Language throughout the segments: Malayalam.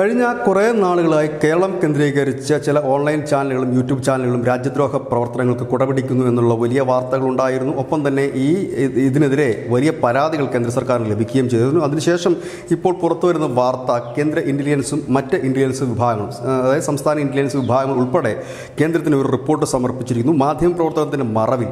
കഴിഞ്ഞ കുറേ നാളുകളായി കേരളം കേന്ദ്രീകരിച്ച ചില ഓൺലൈൻ ചാനലുകളും യൂട്യൂബ് ചാനലുകളും രാജ്യദ്രോഹ പ്രവർത്തനങ്ങൾക്ക് കുടപിടിക്കുന്നു എന്നുള്ള വലിയ വാർത്തകളുണ്ടായിരുന്നു. ഒപ്പം തന്നെ ഈ ഇത് ഇതിനെതിരെ വലിയ പരാതികൾ കേന്ദ്ര സർക്കാരിന് ലഭിക്കുകയും ചെയ്തിരുന്നു. അതിനുശേഷം ഇപ്പോൾ പുറത്തുവരുന്ന വാർത്ത കേന്ദ്ര ഇന്റലിജൻസും മറ്റ് ഇന്റലിജൻസ് വിഭാഗങ്ങളും അതായത് സംസ്ഥാന ഇന്റലിജൻസ് വിഭാഗങ്ങൾ ഉൾപ്പെടെ കേന്ദ്രത്തിന് ഒരു റിപ്പോർട്ട് സമർപ്പിച്ചിരിക്കുന്നു. മാധ്യമപ്രവർത്തനത്തിന്റെ മറവിൽ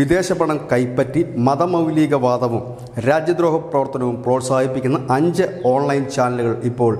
വിദേശ പണം കൈപ്പറ്റി മതമൗലികവാദവും രാജ്യദ്രോഹ പ്രവർത്തനവും പ്രോത്സാഹിപ്പിക്കുന്ന അഞ്ച് ഓൺലൈൻ ചാനലുകൾ ഇപ്പോൾ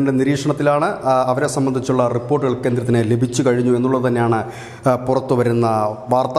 കേന്ദ്രത്തിന്റെ നിരീക്ഷണത്തിലാണ് അവരെ സംബന്ധിച്ചുള്ള റിപ്പോർട്ടുകൾ കേന്ദ്രത്തിന് ലഭിച്ചു കഴിഞ്ഞു എന്നുള്ളത് തന്നെയാണ് പുറത്തു വരുന്ന വാർത്ത.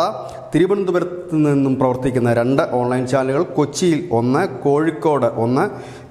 തിരുവനന്തപുരത്ത് നിന്നും പ്രവർത്തിക്കുന്ന രണ്ട് ഓൺലൈൻ ചാനലുകൾ കൊച്ചിയിൽ ഒന്ന് കോഴിക്കോട് ഒന്ന്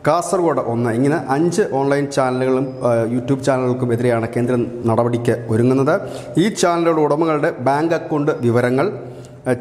കാസർഗോഡ് ഒന്ന് ഇങ്ങനെ അഞ്ച് ഓൺലൈൻ ചാനലുകളും യൂട്യൂബ് ചാനലുകൾക്കും എതിരെയാണ് കേന്ദ്ര നടപടിക്ക് ഒരുങ്ങുന്നത്. ഈ ചാനലുകളുടെ ഉടമകളുടെ ബാങ്ക് അക്കൗണ്ട് വിവരങ്ങൾ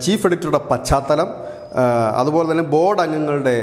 ചീഫ് എഡിറ്ററുടെ പശ്ചാത്തലം അതുപോലെ തന്നെ ബോർഡ് അംഗങ്ങളുടെ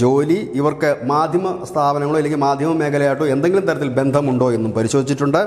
ജോലി ഇവർക്ക് മാധ്യമ സ്ഥാപനങ്ങളോ അല്ലെങ്കിൽ മാധ്യമ മേഖലയായിട്ടോ എന്തെങ്കിലും തരത്തിൽ ബന്ധമുണ്ടോ എന്നും പരിശോധിച്ചിട്ടുണ്ട്.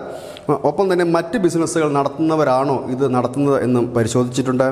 ഒപ്പം തന്നെ മറ്റ് ബിസിനസ്സുകൾ നടത്തുന്നവരാണോ ഇത് നടത്തുന്നത് എന്നും പരിശോധിച്ചിട്ടുണ്ട്.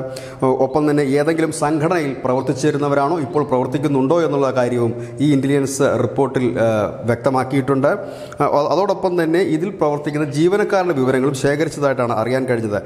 ഒപ്പം തന്നെ ഏതെങ്കിലും സംഘടനയിൽ പ്രവർത്തിച്ചിരുന്നവരാണോ ഇപ്പോൾ പ്രവർത്തിക്കുന്നുണ്ടോ എന്നുള്ള കാര്യവും ഈ ഇന്റലിജൻസ് റിപ്പോർട്ടിൽ വ്യക്തമാക്കിയിട്ടുണ്ട്. അതോടൊപ്പം തന്നെ ഇതിൽ പ്രവർത്തിക്കുന്ന ജീവനക്കാരുടെ വിവരങ്ങളും ശേഖരിച്ചതായിട്ടാണ് അറിയാൻ കഴിഞ്ഞത്.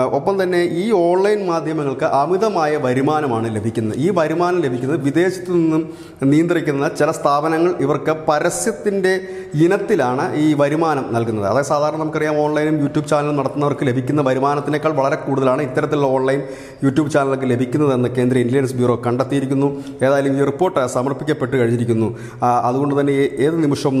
ഒപ്പം തന്നെ ഈ ഓൺലൈൻ മാധ്യമങ്ങൾക്ക് അമിതമായ വരുമാനമാണ് ലഭിക്കുന്നത്. ഈ വരുമാനം ലഭിക്കുന്നത് വിദേശത്തു നിന്നും നിയന്ത്രിക്കുന്ന ചില സ്ഥാപനങ്ങൾ ഇവർക്ക് പരസ്യത്തിന്റെ ഇനത്തിലാണ് ഈ വരുമാനം നൽകുന്നത്. അതായത് സാധാരണ നമുക്കറിയാം ഓൺലൈനും യൂട്യൂബ് ചാനൽ നടത്തുന്നവർക്ക് ലഭിക്കുന്ന വരുമാനത്തിനേക്കാൾ വളരെ കൂടുതലാണ് ഇത്തരത്തിലുള്ള ഓൺലൈൻ യൂട്യൂബ് ചാനലൊക്കെ ലഭിക്കുന്നതെന്ന് കേന്ദ്ര ഇന്റലിജൻസ് ബ്യൂറോ കണ്ടെത്തിയിരിക്കുന്നു. ഏതായാലും ഈ റിപ്പോർട്ട് സമർപ്പിക്കപ്പെട്ട് കഴിഞ്ഞിരിക്കുന്നു. അതുകൊണ്ട് തന്നെ ഏത് നിമിഷവും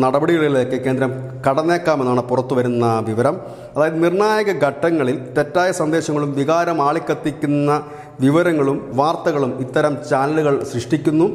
നടപടികളിലേക്ക് കേന്ദ്രം കടന്നേക്കാമെന്നാണ് പുറത്തു വരുന്ന വിവരം. അതായത് നിർണായക ഘട്ടങ്ങളിൽ തെറ്റായ സന്ദേശങ്ങളും വികാരം ആളിക്കത്തിക്കുന്ന വിവരങ്ങളും വാർത്തകളും ഇത്തരം ചാനലുകൾ സൃഷ്ടിക്കുന്നു.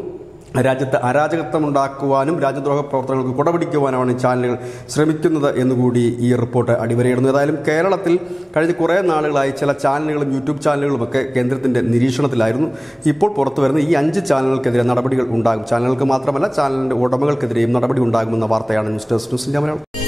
രാജ്യത്ത് അരാജകത്വമുണ്ടാക്കുവാനും രാജ്യദ്രോഹ പ്രവർത്തനങ്ങൾക്ക് കുടപിടിക്കുവാനുമാണ് ചാനലുകൾ ശ്രമിക്കുന്നത് എന്നുകൂടി ഈ റിപ്പോർട്ട് അടിവരയിടുന്നു. ഏതായാലും കേരളത്തിൽ കഴിഞ്ഞ കുറേ നാളുകളായി ചില ചാനലുകളും യൂട്യൂബ് ചാനലുകളും ഒക്കെ കേന്ദ്രത്തിന്റെ നിരീക്ഷണത്തിലായിരുന്നു. ഇപ്പോൾ പുറത്തു വരുന്ന ഈ അഞ്ച് ചാനലുകൾക്കെതിരെ നടപടികൾ ഉണ്ടാകും. ചാനലുകൾക്ക് മാത്രമല്ല ചാനലിന്റെ ഉടമകൾക്കെതിരെയും നടപടി ഉണ്ടാകുമെന്ന വാർത്തയാണ് ന്യൂസ് ഡെസ്ക് ന്യൂസിന്റെ മലയാളം.